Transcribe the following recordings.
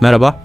Merhaba.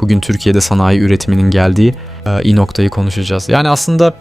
Bugün Türkiye'de sanayi üretiminin geldiği e, iyi noktayı konuşacağız. Yani aslında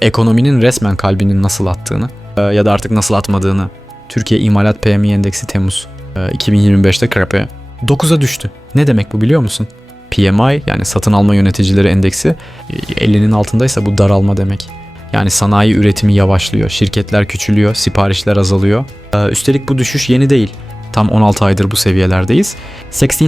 ekonominin resmen kalbinin nasıl attığını e, ya da artık nasıl atmadığını. Türkiye İmalat PMI Endeksi Temmuz e, 2025'te KRP 9'a düştü. Ne demek bu biliyor musun? PMI yani satın alma yöneticileri endeksi e, 50'nin altındaysa bu daralma demek. Yani sanayi üretimi yavaşlıyor, şirketler küçülüyor, siparişler azalıyor. E, Üstelik bu düşüş yeni değil. Tam 16 aydır bu seviyelerdeyiz. 69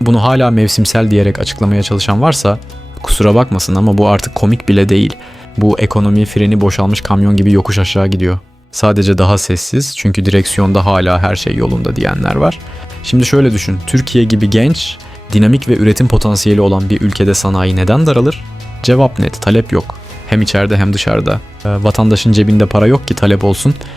bunu hala mevsimsel diyerek açıklamaya çalışan varsa kusura bakmasın ama bu artık komik bile değil. Bu ekonomi freni boşalmış kamyon gibi yokuş aşağı gidiyor. Sadece daha sessiz çünkü direksiyonda hala her şey yolunda diyenler var. Şimdi şöyle düşün. Türkiye gibi genç, dinamik ve üretim potansiyeli olan bir ülkede sanayi neden daralır? Cevap net, talep yok. Hem içeride hem dışarıda. Ee, vatandaşın cebinde para yok ki talep olsun.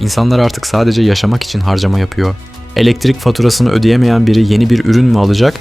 İnsanlar artık sadece yaşamak için harcama yapıyor. Elektrik faturasını ödeyemeyen biri yeni bir ürün mü alacak?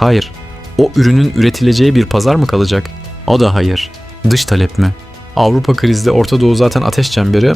Hayır. O ürünün üretileceği bir pazar mı kalacak? O da hayır. Dış talep mi? Avrupa krizde Orta Doğu zaten ateş çemberi.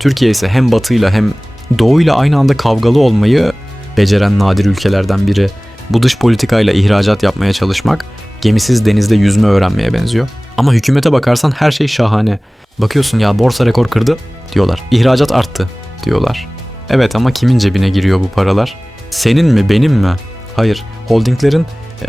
Türkiye ise hem batıyla hem doğuyla aynı anda kavgalı olmayı beceren nadir ülkelerden biri. Bu dış politikayla ihracat yapmaya çalışmak gemisiz denizde yüzme öğrenmeye benziyor. Ama hükümete bakarsan her şey şahane. Bakıyorsun ya borsa rekor kırdı diyorlar. İhracat arttı diyorlar. Evet ama kimin cebine giriyor bu paralar? Senin mi benim mi? Hayır. Holdinglerin,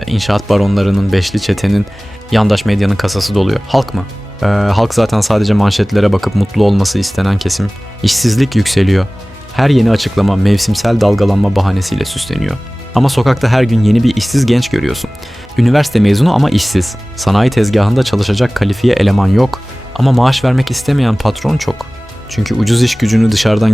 inşaat baronlarının, beşli çetenin, yandaş medyanın kasası doluyor. Halk mı? Ee, halk zaten sadece manşetlere bakıp mutlu olması istenen kesim. İşsizlik yükseliyor. Her yeni açıklama mevsimsel dalgalanma bahanesiyle süsleniyor. Ama sokakta her gün yeni bir işsiz genç görüyorsun. Üniversite mezunu ama işsiz. Sanayi tezgahında çalışacak kalifiye eleman yok. Ama maaş vermek istemeyen patron çok. Çünkü ucuz iş gücünü dışarıdan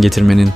getirmenin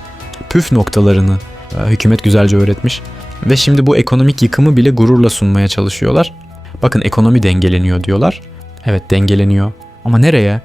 püf noktalarını e, hükümet güzelce öğretmiş. Ve şimdi bu ekonomik yıkımı bile gururla sunmaya çalışıyorlar. Bakın ekonomi dengeleniyor diyorlar. Evet dengeleniyor. Ama nereye?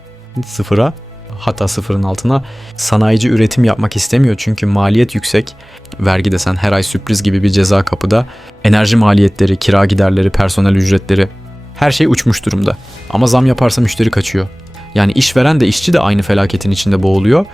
Sıfıra. Hatta sıfırın altına sanayici üretim yapmak istemiyor çünkü maliyet yüksek. Vergi desen her ay sürpriz gibi bir ceza kapıda. Enerji maliyetleri, kira giderleri, personel ücretleri her şey uçmuş durumda. Ama zam yaparsa müşteri kaçıyor. Yani işveren de işçi de aynı felaketin içinde boğuluyor.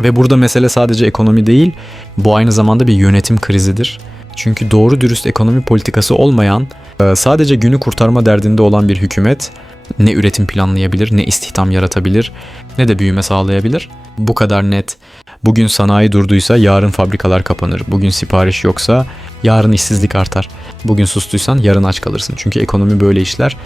Ve burada mesele sadece ekonomi değil, bu aynı zamanda bir yönetim krizidir. Çünkü doğru dürüst ekonomi politikası olmayan, e, sadece günü kurtarma derdinde olan bir hükümet ne üretim planlayabilir, ne istihdam yaratabilir, ne de büyüme sağlayabilir. Bu kadar net. Bugün sanayi durduysa yarın fabrikalar kapanır. Bugün sipariş yoksa yarın işsizlik artar. Bugün sustuysan yarın aç kalırsın. Çünkü ekonomi böyle işler.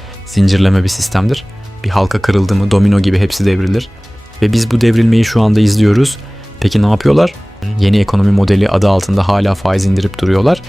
Zincirleme bir sistemdir. Bir halka kırıldı mı domino gibi hepsi devrilir. Ve biz bu devrilmeyi şu anda izliyoruz. Peki ne yapıyorlar? Yeni ekonomi modeli adı altında hala faiz indirip duruyorlar.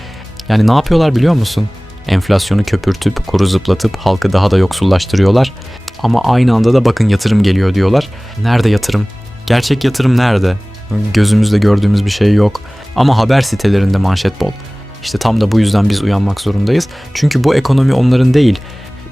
Yani ne yapıyorlar biliyor musun? Enflasyonu köpürtüp, kuru zıplatıp halkı daha da yoksullaştırıyorlar. Ama aynı anda da bakın yatırım geliyor diyorlar. Nerede yatırım? Gerçek yatırım nerede? Gözümüzde gördüğümüz bir şey yok. Ama haber sitelerinde manşet bol. İşte tam da bu yüzden biz uyanmak zorundayız. Çünkü bu ekonomi onların değil,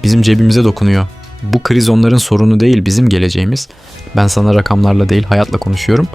bizim cebimize dokunuyor. Bu kriz onların sorunu değil, bizim geleceğimiz. Ben sana rakamlarla değil, hayatla konuşuyorum.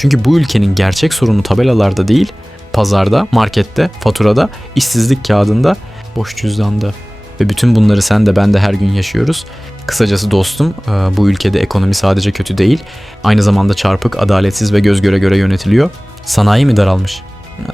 Çünkü bu ülkenin gerçek sorunu tabelalarda değil, pazarda, markette, faturada, işsizlik kağıdında, boş cüzdanda. Ve bütün bunları sen de ben de her gün yaşıyoruz. Kısacası dostum, e, bu ülkede ekonomi sadece kötü değil, aynı zamanda çarpık, adaletsiz ve göz göre göre yönetiliyor. Sanayi mi daralmış?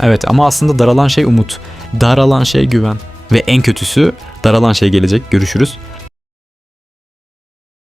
Evet ama aslında daralan şey umut. Daralan şey güven. Ve en kötüsü daralan şey gelecek. Görüşürüz.